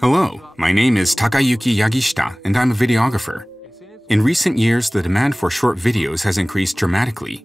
Hello, my name is Takayuki Yagishita, and I'm a videographer. In recent years, the demand for short videos has increased dramatically.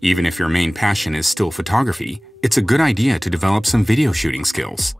Even if your main passion is still photography, it's a good idea to develop some video shooting skills.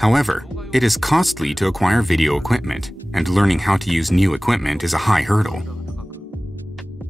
However, it is costly to acquire video equipment, and learning how to use new equipment is a high hurdle.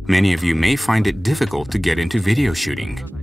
Many of you may find it difficult to get into video shooting.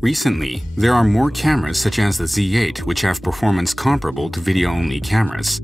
Recently, there are more cameras such as the Z8 which have performance comparable to video-only cameras.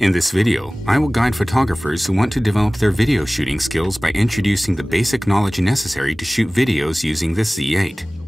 In this video, I will guide photographers who want to develop their video shooting skills by introducing the basic knowledge necessary to shoot videos using the Z8.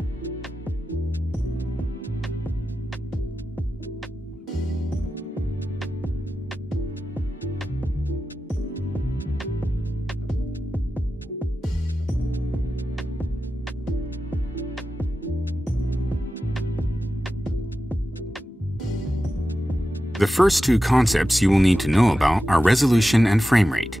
The first two concepts you will need to know about are resolution and frame rate.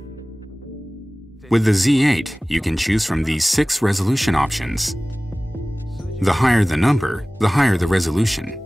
With the Z8, you can choose from these six resolution options. The higher the number, the higher the resolution.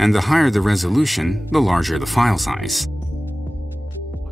And the higher the resolution, the larger the file size.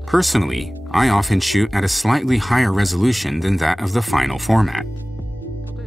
Personally, I often shoot at a slightly higher resolution than that of the final format.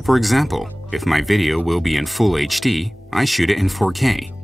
For example, if my video will be in Full HD, I shoot it in 4K.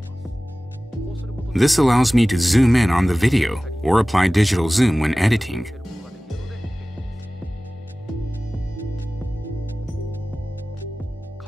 This allows me to zoom in on the video or apply digital zoom when editing.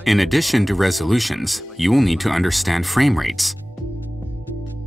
In addition to resolutions, you will need to understand frame rates.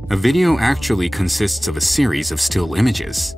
A video actually consists of a series of still images.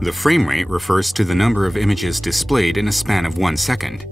The frame rate refers to the number of images displayed in a span of one second.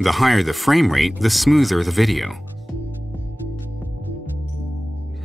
The higher the frame rate, the smoother the video.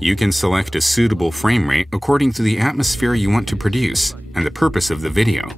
You can select a suitable frame rate according to the atmosphere you want to produce and the purpose of the video.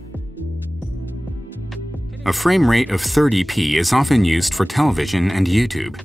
A frame rate of 30p is often used for television and YouTube.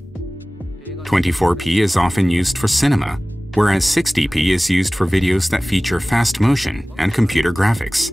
24p is often used for cinema, whereas 60p is used for videos that feature fast motion and computer graphics.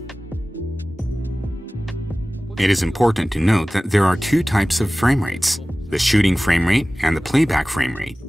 It is important to note that there are two types of frame rates, the shooting frame rate and the playback frame rate.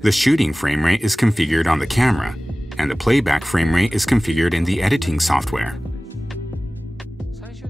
The shooting frame rate is configured on the camera, and the playback frame rate is configured in the editing software.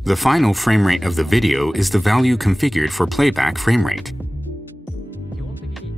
The final frame rate of the video is the value configured for playback frame rate.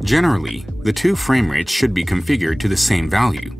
Generally, the two frame rates should be configured to the same value.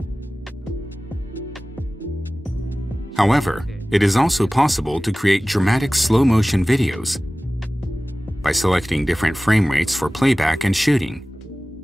However, it is also possible to create dramatic slow-motion videos by selecting different frame rates for playback and shooting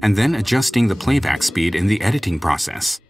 and then adjusting the playback speed in the editing process.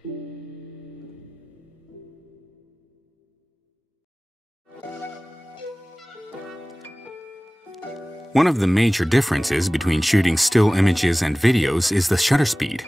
One of the major differences between shooting still images and videos is the shutter speed.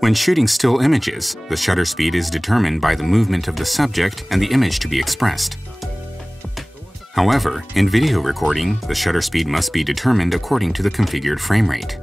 When shooting still images, the shutter speed is determined by the movement of the subject and the image to be expressed. However, in video recording, the shutter speed must be determined according to the configured frame rate.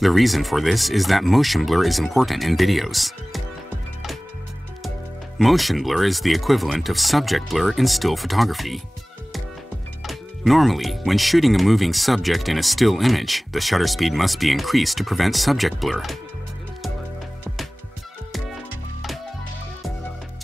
The reason for this is that motion blur is important in videos. Motion blur is the equivalent of subject blur in still photography. Normally, when shooting a moving subject in a still image, the shutter speed must be increased to prevent subject blur.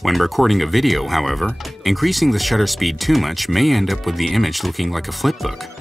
When recording a video, however, increasing the shutter speed too much may end up with the image looking like a flipbook.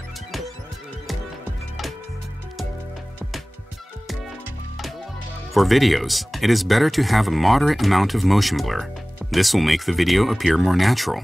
For videos, it is better to have a moderate amount of motion blur. This will make the video appear more natural.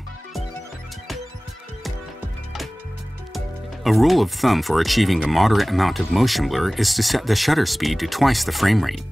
A rule of thumb for achieving a moderate amount of motion blur is to set the shutter speed to twice the frame rate.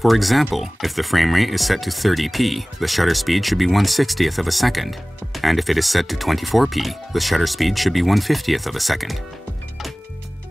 For example, if the frame rate is set to 30p, the shutter speed should be 1 60th of a second, and if it is set to 24p, the shutter speed should be 1 50th of a second.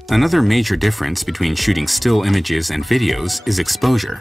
Another major difference between shooting still images and videos is exposure.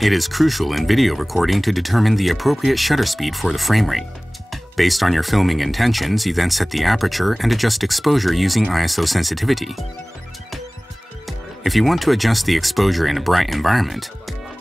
It is crucial in video recording to determine the appropriate shutter speed for the frame rate. Based on your filming intentions, you then set the aperture and adjust exposure using ISO sensitivity. If you want to adjust the exposure in a bright environment,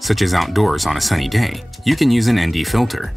such as outdoors on a sunny day, you can use an ND filter.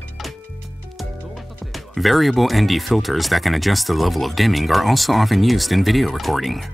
Variable ND filters that can adjust the level of dimming are also often used in video recording.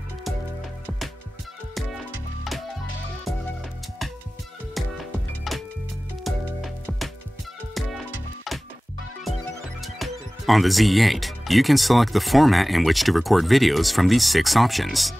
On the Z8, you can select the format in which to record videos from these six options.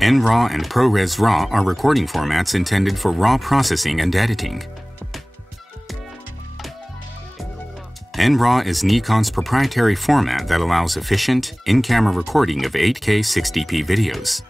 NRAW and ProRes RAW are recording formats intended for raw processing and editing. NRAW is Nikon's proprietary format that allows efficient, in-camera recording of 8K 60p videos.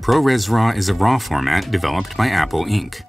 ProRes RAW is a RAW format developed by Apple Inc.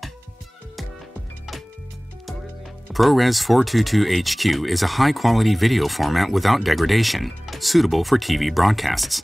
ProRes 422HQ is a high-quality video format without degradation, suitable for TV broadcasts.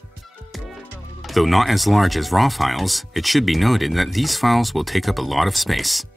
Though not as large as RAW files, it should be noted that these files will take up a lot of space.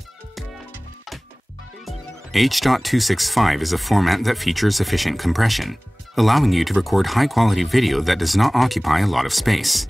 H.265 is a format that features efficient compression, allowing you to record high-quality video that does not occupy a lot of space.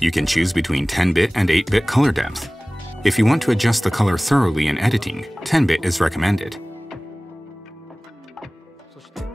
You can choose between 10-bit and 8-bit color depth. If you want to adjust the color thoroughly in editing, 10-bit is recommended.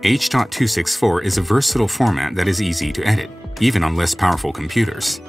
H.264 is a versatile format that is easy to edit, even on less powerful computers.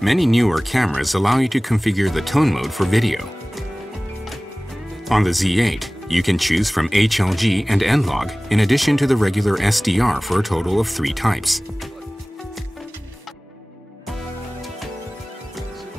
Many newer cameras allow you to configure the tone mode for video. On the Z8, you can choose from HLG and N-Log in addition to the regular SDR for a total of three types.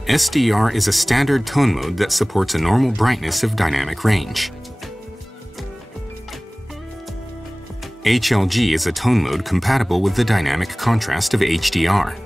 SDR is a standard tone mode that supports a normal brightness of dynamic range. HLG is a tone mode compatible with the dynamic contrast of HDR.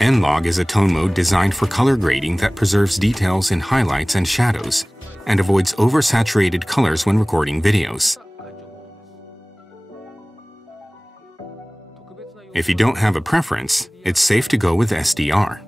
N-Log is a tone mode designed for color grading that preserves details in highlights and shadows, and avoids oversaturated colors when recording videos. If you don't have a preference, it's safe to go with SDR.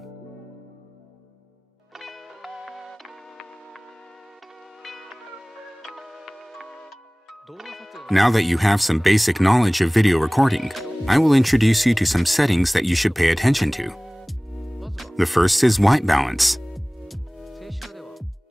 Now that you have some basic knowledge of video recording, I will introduce you to some settings that you should pay attention to. The first is white balance.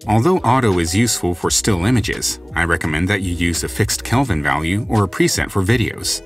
Although auto is useful for still images, I recommend that you use a fixed Kelvin value or a preset for videos.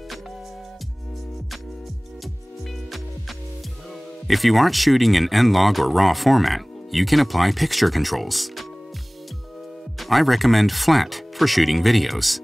If you aren't shooting in N-Log or RAW format, you can apply picture controls. I recommend flat for shooting videos.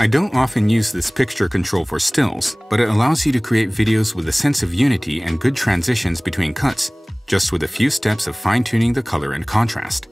I don't often use this picture control for stills, but it allows you to create videos with a sense of unity and good transitions between cuts, just with a few steps of fine-tuning the color and contrast.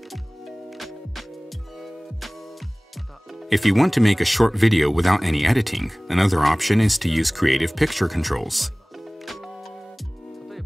If you want to make a short video without any editing, another option is to use creative picture controls.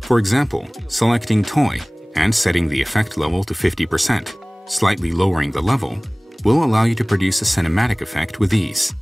For example, selecting Toy and setting the effect level to 50%, slightly lowering the level, will allow you to produce a cinematic effect with ease.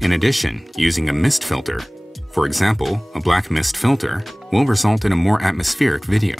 In addition, using a mist filter, for example, a black mist filter, will result in a more atmospheric video.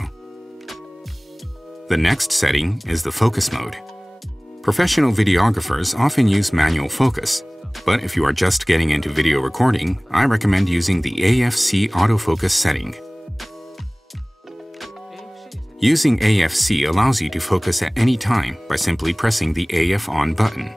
The next setting is the focus mode. Professional videographers often use manual focus, but if you are just getting into video recording, I recommend using the AFC autofocus setting. Using AFC allows you to focus at any time by simply pressing the AF on button.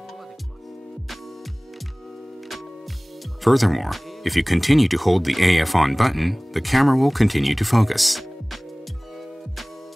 Furthermore, if you continue to hold the AF on button, the camera will continue to focus.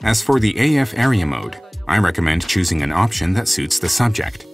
As for the AF area mode, I recommend choosing an option that suits the subject.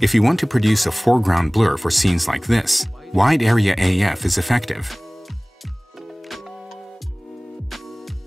If you want to produce a foreground blur for scenes like this, wide area AF is effective.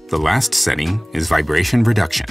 The last setting is vibration reduction.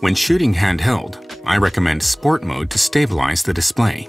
When shooting handheld, I recommend sport mode to stabilize the display.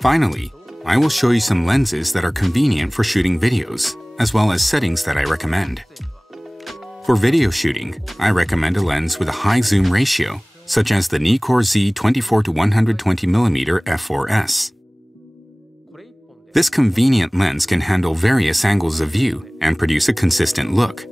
Finally, I will show you some lenses that are convenient for shooting videos, as well as settings that I recommend. For video shooting, I recommend a lens with a high zoom ratio, such as the Nikkor Z 24-120mm f4S. This convenient lens can handle various angles of view and produce a consistent look.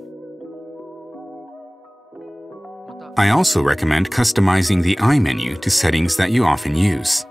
I also recommend customizing the i menu to settings that you often use.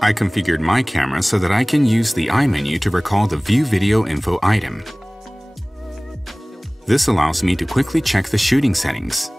I configured my camera so that I can use the i menu to recall the View Video Info item. This allows me to quickly check the shooting settings.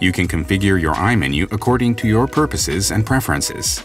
You can configure your i menu according to your purposes and preferences.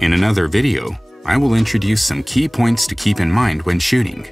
In another video, I will introduce some key points to keep in mind when shooting.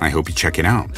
I hope you check it out.